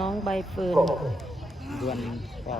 น้องใบเฟิร์นด่วนกว่า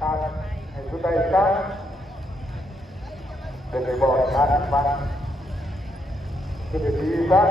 การให้สุดใจกันเป็นไปบอกการมาคือเป็นดีกัน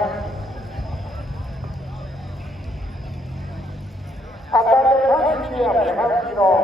อาการเป็นทั้งเชียบนะครับพี่น้อง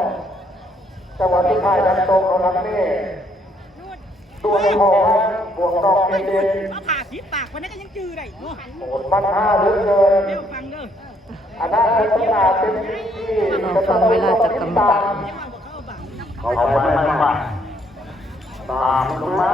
จังหวัดที่ไทยดันตรงเขาลังนี่ตัวพอบวกนอกเด็ด เอาผ่าพิษปากวันนี้ก็ยังจือได้เนาะ โหดมันห้าเหลือเกิน เดี๋ยวฟังเด้อ อ นาคตข้างหน้าเป็นสิ่งที่น้องฟังเวลาจะกำบังเขาไปไม่มาตามลงมา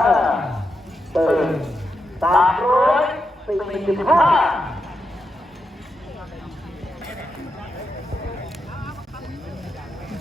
ตื่นสามร้อยสี่สิบห้า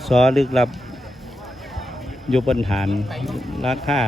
ซอลึกลับอยู่บนฐานราคา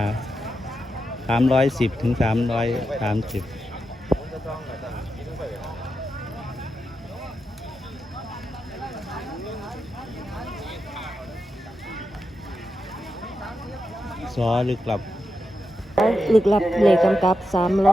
310 ถึง 330 ซอลึกลับ ลึกลับเลขกำกับ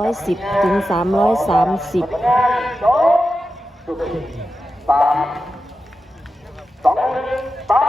310 ถึง 330 สองสุดสามสองตา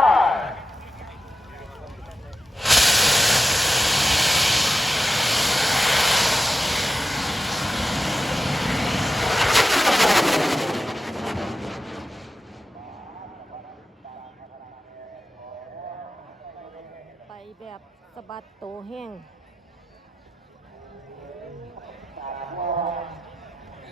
ไปแบบัดโตแห้ง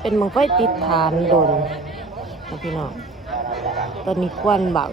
เป็นมังไฟติดฐานโดนนะพี่น้องตอนนี้ควันบัง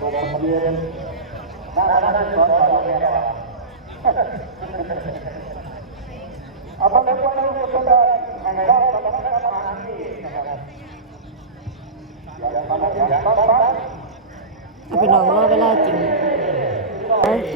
เอาไปเลยไปเลยไปเลยให้ได้ตามนั้นนี่นะครับอย่าทำอย่าทำเอาพี่น้องรอเวลาจริง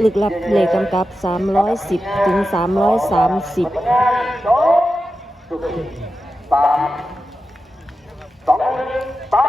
ลึกลับเลขกำกับ 310 ถึง 330 สองสุดสามสองตา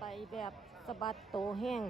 ไปแบบสะบัดโต แห้ง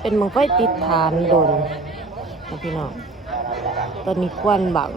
เป็นมังไฟติดฐานโดนพี่น้องตอนนี้ควันบัง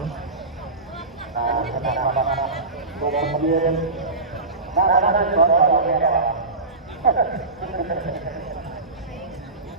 เ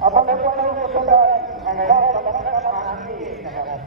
อาไปลยไปเลยไปเลยให้ได้ตามนั้นรับ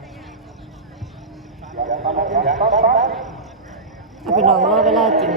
อย่เอาพี่น้องรอเวลาจริง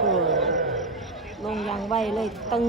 เออลงยางไว้เลยตึง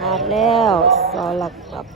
ขาดแล้วสอหลักกับบ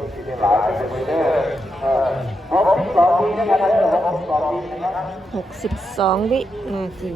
หกสิบสองปีนะครับ62วินาที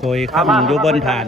โกยค่ำอยู่บนฐาน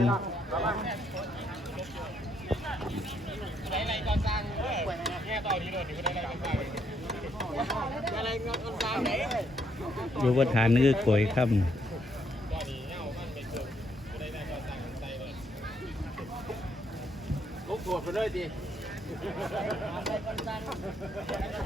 อยู่บนฐานนี่คือโกยค่ำ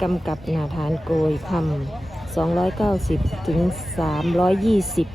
กำกับหน้าฐานโกยคำ290 ถึง 320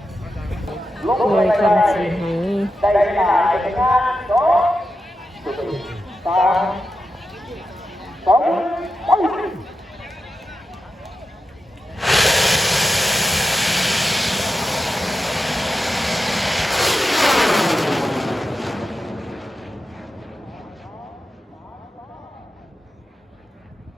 โกยคำสีไหได้งานได้งานสองสาม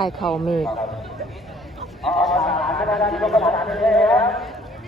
ายเขาเมฆเอาเอาทหารคณะที่ก็ประธายครับ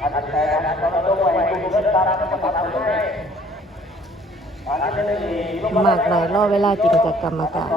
อันนั้นใครอันนั้นเราต้องไปดูเรื่องตามกระตับให้อันนั้นนี่มากหน่อยรอเวลาจริงจากกรรมการ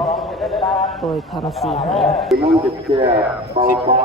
โดยคำสีห้น้องจิตแก่เบาเบา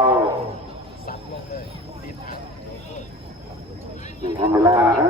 ธรรมดานะ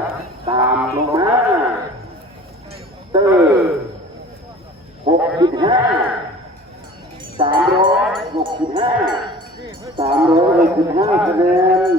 บห้าคะแนน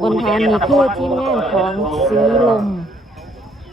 บนฐานนี้คือทีมงานของสีลม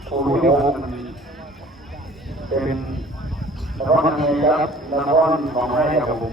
โอ้ยผมเป็นละครไทยครับละครของให้ครับผม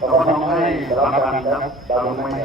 ละครของให้รับกันครับดาวไม่ให้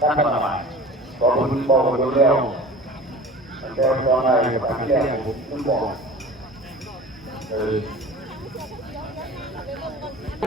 ท่านสบายขอบคุณบอกดูแล้วแต่พอให้ประกันแก้ผมคุณบอกเออ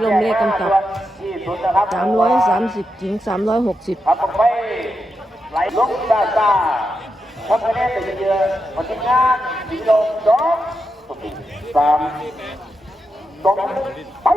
ลมเลขกำกับ330ถึง360ครับผมไปไหลลงซาซาทำคะแนนแต่เยอะๆวันที่งานสีลงสองสามสองไป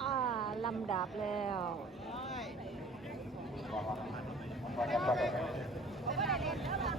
อ่าลำดับแล้ว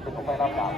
ผมไปรับดาบ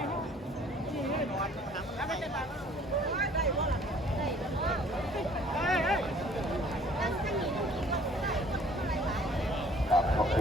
ครับโอเค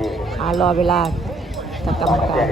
อ่ารอเวลาจากกรรมการ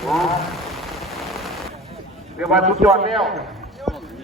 โอ้เรียกว่าสุดยอดแล้ว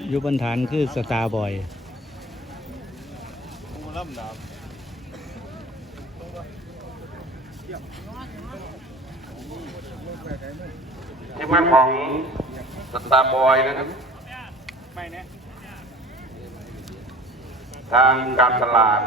อยู่บนฐานคือสตาร์บอยทีมงานของสตาร์บอยนะครับ ทางการตลาด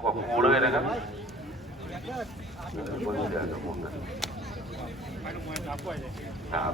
ควบคูเลยนะครับครับ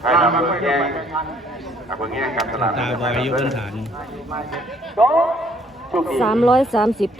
ใครทำมาแย่งทำมาแย่งการตสลาดตาร์บอยอยู่บนฐาน330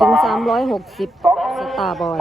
ถึง360สตาร์บอย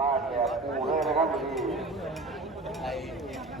มาแบบปูเลยนะครั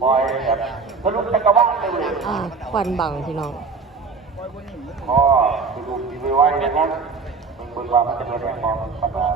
บอยแบบทะลุจักรวาลเลยอ่าควันบังพี่น้องพ่อดูดูดีไว้นะครับมันเป็นว่ามันจะเป็นแรงมองปัญหา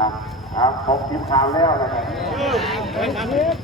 อะอะครบทีมข่าวแล้วนะครับ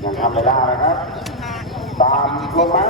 ยังทำไม่ได้นะครับตามลงมา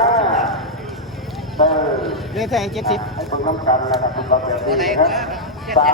เตอร์เรื่องแทงเจ็ดสิบให้เพิ่งน้ำกันนะครับคุณเราแบบนี้นะครับ สา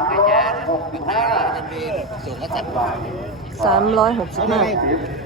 มร้อยหกสิบห้า365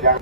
ยัง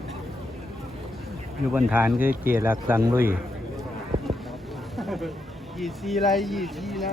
อยู่บนฐานคือเจรักสังลุยยี่สี่ไรยี่สี่ไร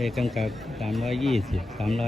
เลขกำกับ320 350เ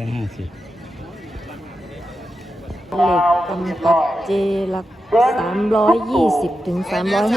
ลขกำกับเจลัก320ถึง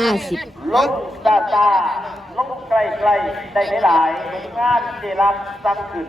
350ลงตาตาลงไกลไกลได้หลายๆผลงานเจรักสร้างขึ้น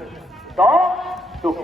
สองสุข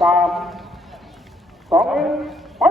สามสองหนึ่งไป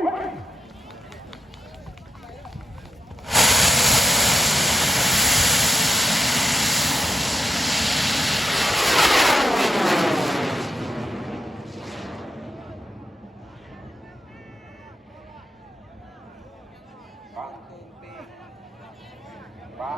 มา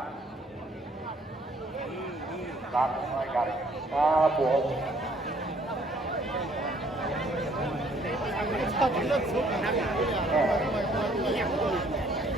รับหน่อยกันครับผม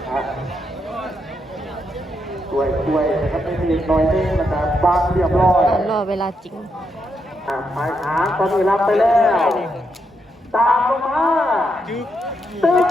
อะช่วยช่วยนะครับไม่มีหน่อยนึงนะครับบางเรียบร้อยอ่ารอเวลาจริงอะหมายหาตอนนี้รับไปแล้ว ตามลงมาตึ๊บ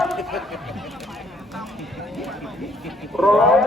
ร้อย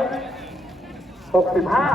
หกสิบห้า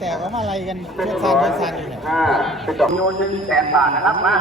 แต่ว่ามาอะไรกันเพื่อนซันเพื่อนซันอยู่เนี่ยห้าเป็นดอกโยนหนึ่งแสนบาทนะครับมา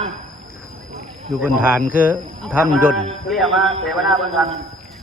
อยู่บนฐานคือถ้ำยนต์เรียกมาเสวนาบนทัน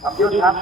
ทำยุทธครับ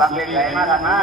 บังเลงไหลมาทันมา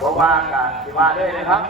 ผมว่ากันสิว่าด้วยนะครับ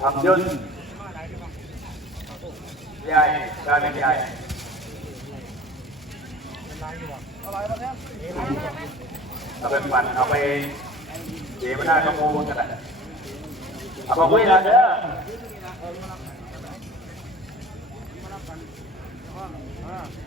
ทำยุทธใหญ่กลารเป็นใหญ่เอาไปปั่นเอาไปเสียไม่ได้ก็โมูลกันแหละเอาไปคุยกันเด้อ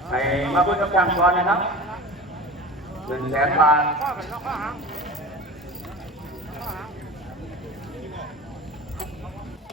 ให้มาพูดกับทางก่อนนะครับหนึ่งแสนบาท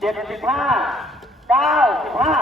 เจ็ดสิบห้าเก้าสิบห้า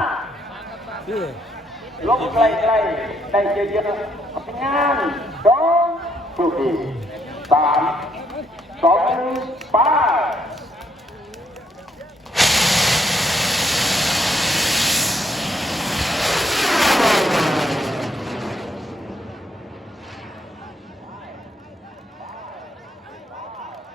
ลงไกลไกลได้เยอะๆทำงานสองสุดีสามสองหนึ่งไป้า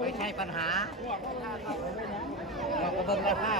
ไม่ใช่ปัญหา เราก็เบิ่งราคา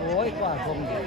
โอ้ยกว่าชมดิ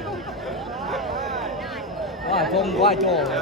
ว่าชมว่าโจ้เลย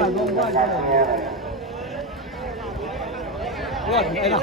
ว่าชมว่าโจ้รวดไอ้เรา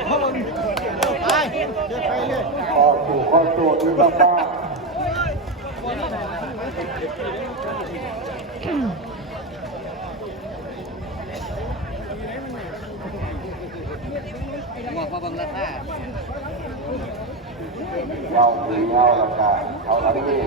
ขอสู่ข้อโจทย์นี่ก็ป้าบอกว่าเบางราคาเงาหรือเงาละกันเอาละนี่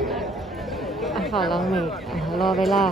อะขอลองเมกอะรอเวลา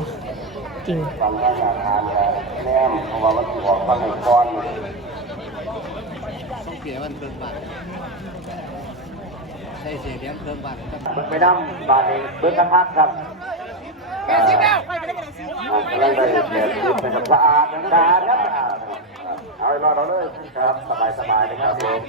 จริงฟังว่าอยากทานเนี่ยแนมเพราะว่ามันถูกออกฟังกก้อน เปลี่ยนวันเพิ่มบาทใช่เสียเลี้ยงเพิ่มบาทก็เบิกไปน้ำบาทเองเบิกกันพักครับแปดสิบแล้วไปได้แปดสิบแล้วได้แปดสิบเป็นสะอาดสะอาดครับสะอาเอาไปรอเราเลยครับสบายสบายๆนะครับผม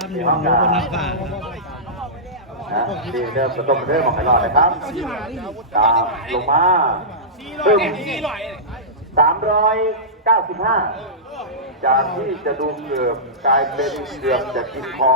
ถ้ำยนต์อยู่บนหน้าผานะดีเดิมต้มเริ่มออกไปรอดนะครับตามลงมาตึ้มสามร้อยเก้าสิบห้า จากที่จะดูเกือบกลายเป็นเกือบจะกินคอ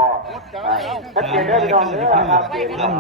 ชัดเจนได้พี่น้องเด้อครับเจนครับ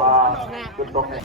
ว่าคุณตรงนี้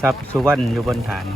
ทรัพย์สุวรรณอยู่บนฐาน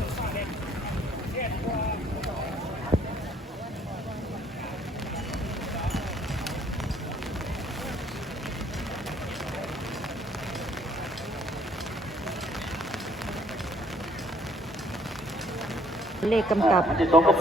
เลขกำกับ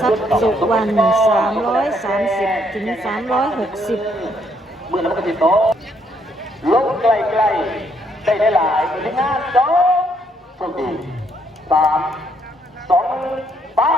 ทรัพย์สุวรรณ330 ถึง 360 เมื่อนั้นก็ติดโต๊ะลงไกลๆได้ได้หลายๆทีงานสองโชคดีสามสองป้า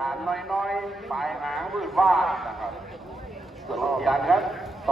ฐานน้อยๆ ปลายหางวืดว่าดนะครับส่วนลูกยันครับต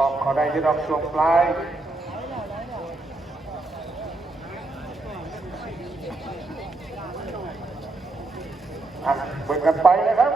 เขาได้ที่ดอกช่งปลายเปิดกันไปนะครับ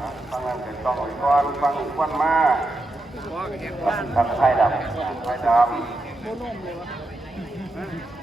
อะฟังแล้วเป็นต้องอีกก่อนฟังอีกวันมาทำไข่ดำไข่ดำ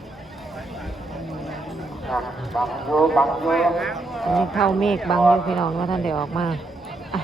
มีเข้าเมฆบังอยู่พี่น้องว่าท่านเดี๋ยวออกมาอ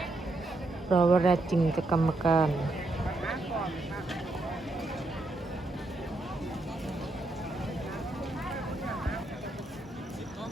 รอเวลาจริงจะกรรมการ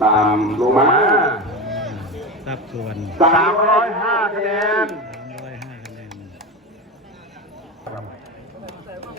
ตามลงมาทับส่วนสามร้อยห้าคะแนน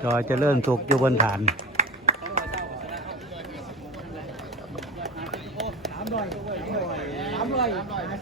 จอจะเริ่มสุกอยู่บนฐาน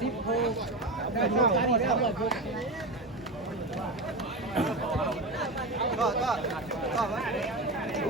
อย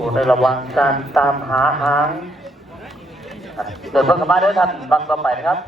ู่ในระหว่างการตามหาหางเดินเพิ่งเข้ามาเด้อท่านบังต่อไปนะครับ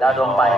ดาวดวงใหม่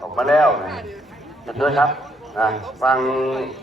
ออกมาแล้วเดินด้วยครับฟัง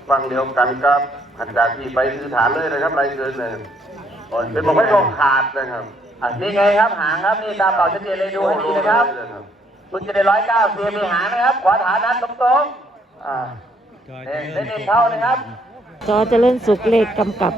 ฟังเดียวกันครับหันจากที่ไปซื้อฐานเลยนะครับไรเกินเลยเป็นบอกไม่ตรงขาดเลยครับ นี่ไงครับหางครับนี่ตามเป่าชัดเจนเลยดูให้ดีนะครับ คุณจะได้ร้อยเก้าเสียมีหางนะครับ ขวาฐานนั้นตรงๆอ่าจอยเน้เจะนเริ่มเน้นเท่านะครับจอเจริญสุขเลขกำกับ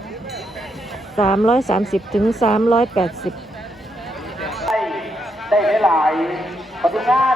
330ถึง380 ได้ได้หลายๆปฏิงาน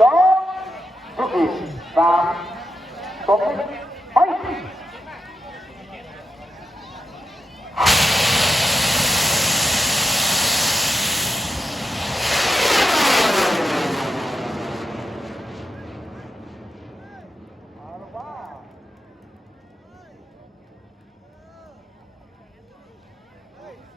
สองทุกทีสามสอง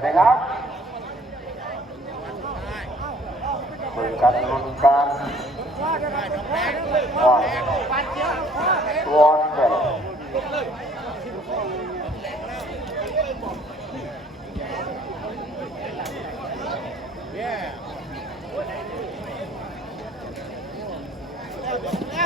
นกันนะครับเหมือนกันลุ้นกันวอนวอนเด็ด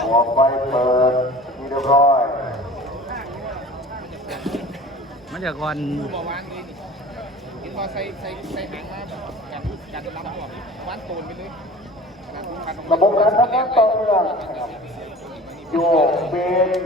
หัวไปเปิดที่เรียบร้อย มันจะก่อนกินพอ ใส่ใส่ใส่หางมาจัดจัดลำบอกวานโตนไปเลยระบบการทำงานต่อเนื่องโยกเบน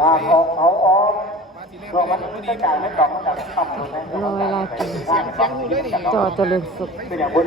ลากออกเอาออกวานทีแรกรวมมันไม่จ่ายไม่ตอบมันจ่ายต่ำลงนะรอเวลากินเสียงเสียงหูเลยนี่จอเจริญสุขเป็นอย่างบุญ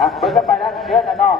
อะเปิดกันไปนะเยอะนะน้อง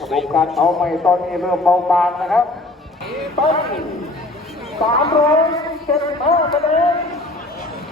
ระบบการเอาใหม่ตอนนี้เริ่มเบาบางนะครับต้นสามร้อยเจ็ดห้าคะแนน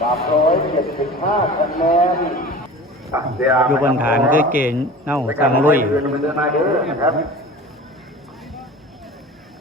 สามร้อยเจ็ดสิบห้าคะแนนอยู่บนฐานคือเกณฑ์เน่าสังลุยเดินเดินมาเด้อนะครับ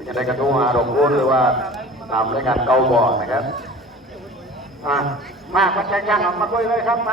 จะได้กระทู้หาดอกบัวหรือว่าทำรายการเกาบ่อนะครับอะมาพันแจ้งย่างออกมาด้วยเลยครับไป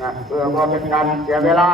นะเพื่อว่าเป็นการเสียเวลา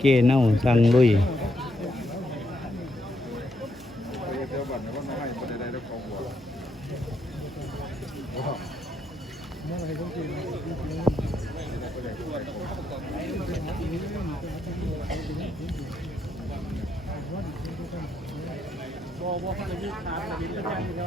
เกณฑ์เน่าสังลุย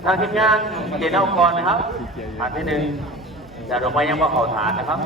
ทางทีมงานเจนเอากรนะครับฐานที่หนึ่งจะลงไปยังว่าเขาฐานนะครับ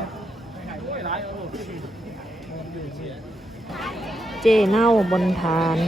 เจเน่าบนฐาน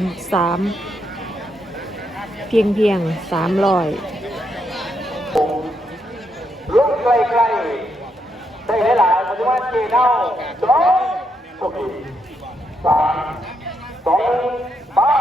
3เพียงเพียง300ลุกใกล้ๆได้หลายๆปัจจุบันเจเน่าสองโอเคสามสองหนึ่งบ้า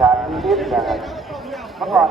สารพิษนะครับเมื่อก่อน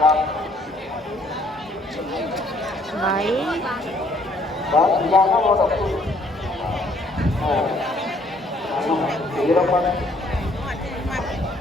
ครับ ไหลครับยาข้าวโพดอกอ่าสีลงมา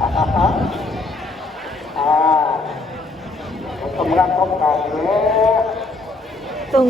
อ่าฮะอ่าทำงานต้องการเลยตึง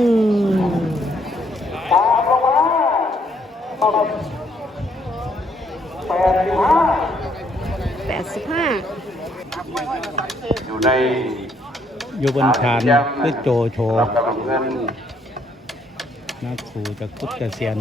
ตามลงมาเข้าแปดสิบห้าอยู่ใน อยู่บนฐานคือโจโฉรับกำลังเงินนักสู่จากพุทธเกษียณ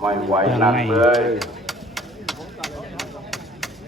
ไม่ไหวหนักเลย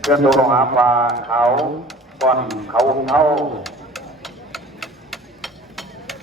เคลื่อนตัวลงหาปลาเขาก่อนเขาเท่า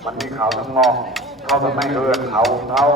มันมีเขาทั้งงอกเขาทำไมเอินเขาเท่า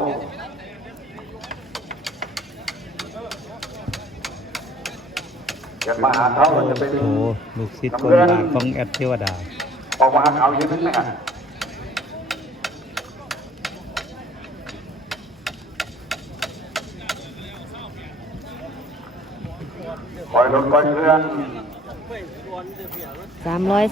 เกิดมาหาเท่ามันจะเป็นโอ้ลูกศิษย์คนบางของแอดเทวดา ออกมาหาเขาเยอะขึ้นไหมครับคอยรถคอยเคลื่อน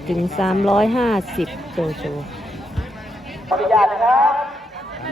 330ถึง350โจโจขออนุญาตนะครับ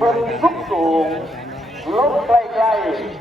บิ่งทุกสูงลงใกล้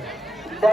ๆไ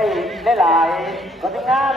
ด้หลายๆคนงาน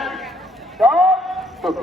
สองสุด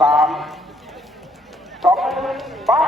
สาม สองบ้า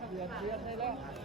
เออเป็นสิ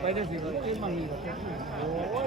ไปได้สิกินบางนี่โอ้ย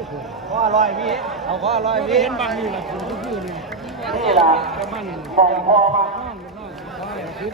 ข้อร่อยพี่เอาข้อร่อยพี่เห็นบางนี่ล่ะคือคือนี่นี่ละจะมันมองพอมาน้องน้องข้าวคิด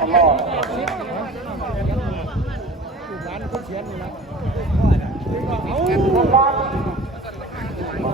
ตลอดลูกหลานเขาเขียนนี่นะเอาทุกวัน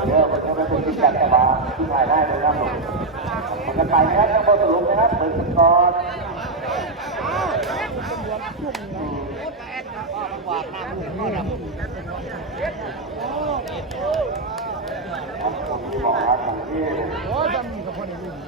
เดี๋ยวมันจะไป็นที่จัดแต่ว่าที่ถ่ายได้เลยครับผมมันจะไปนะครับทั้งหมดสรุปนะครับเปิดก่อน ผมที่มองหาของที่ โอ้จำกับคนอื่น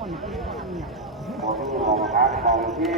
มัน ผมที่มองหาของที่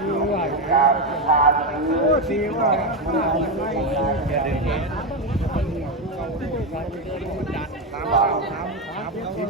ดีว่า การทานคือ โอ้ดีว่ามันเอาไม่ได้แกเดินเห็นตามเขาตามตามเขา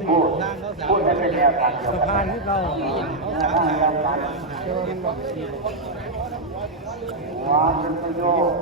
พูดพูดให้เป็นแนวทางเดียวสะกันพานที่เราเขาสามเจอมันบอกางเป็นประโยชน์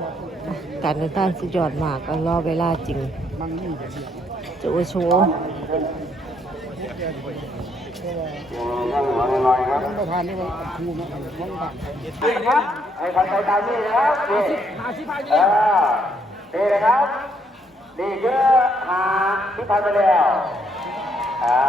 การเดินทางสุดยอดมากก็รอเวลาจริงจะเดียวโจโฉนั่งหัวลอยครับ มันประธานนี่มันครูมันมันต่างนี่นะครับให้คนใจตามนี่นะครับนี่เออนี่นะครับนี่คือหาที่ทำไปแล้วอ่า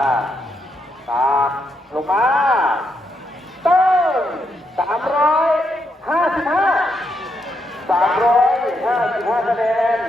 ตามลงมาต้นสามร้อยห้าสิบห้าสามร้อยห้าสิบห้าคะแนน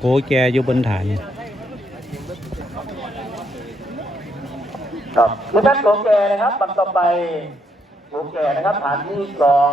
โกแกอยู่บนฐานครับนี่เป็นโกแก่นะครับบังต่อไป โกแก่นะครับฐานที่สอง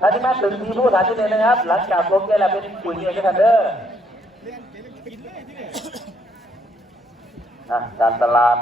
ฐานที่แม่ถึงทีผู้ฐานที่หนึ่งนะครับ หลังจากโกแก่แล้วเป็นปุ๋ยเอกทันเดอร์อะการตลาด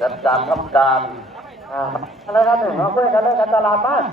จัดการทำการอะไรครับหนึ่งเราเพื่อกันเรื่องการตลาดมาก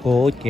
โกแก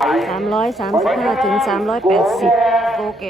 335 ถึง 380 โกเก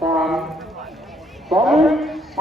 สามสองไป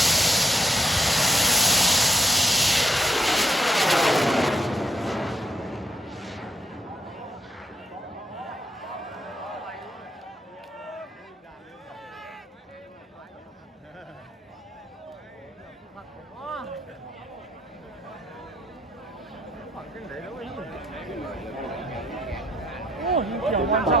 โอ้ยเกี่ยวมันเช่า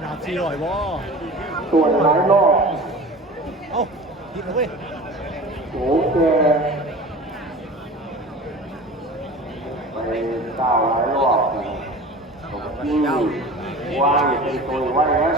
หนาสี่ร้อยบ่ ส่วนหลายรอบ เอ้าผิดเลย โอ้แกไปเต้าหลายรอบนี่ไหวไปตัวไหวนะ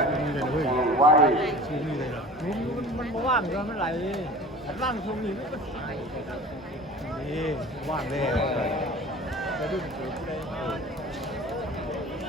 ไหวมันมันว่างเลยมันไหลร่างทรงนี้มันนี่ว่างเลย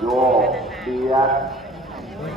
โยเบียดโอ้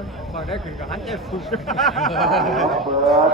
ยว่างได้ขึ้นกับหันเจ็บสุดเปิด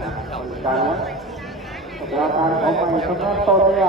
ผ่านได้ยังผู้หลังเต่าราคาของไปสำนักโตเนี่ย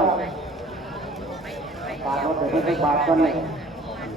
การรถเดี๋ยวไปบาทกันเลย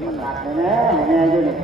มันหนักแน่แน่อยู่นี่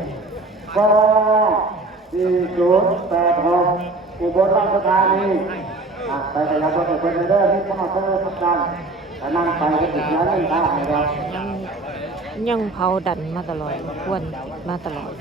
ก็สี่ศูนย์แปดหกอุบลราชธานีอะไปขยับรถไปเป็นเรื่องที่ข้าเพิ่มประกันแต่นั่งไปก็ติดแล้วนี่ได้ยังยังเผาดันมาตลอดควนมาตลอด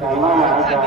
แต่ว่าอาจจะ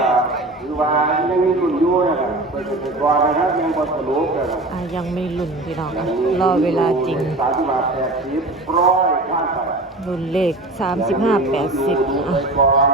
หรือว่ายังมีรุ่นอยู่นะครับเป็นเป็นก่อนนะครับยังบนสรุปนะครับอะยังไม่ลุ่นพี่น้องอะรอเวลาจริง สามสิบบาทแปดสิบร้อยข้ามไปรุ่นเลข 35 80อะ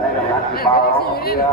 ในระดับที่เบาของเรือ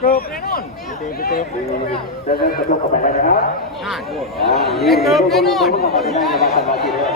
เกิบแน่นอนเดินกระจกเข้าไปได้นะครับอ่าอ่านี่เดินกระจกเข้าไปได้ในะครับสมาธิเลย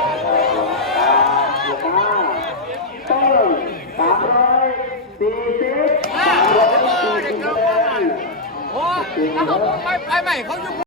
อ่าเดี๋ยวมาต้นสามร้อยสี่สิบสามร้อยสี่สิบโอ้ถ้าเขาไปไปใหม่เขาอยู่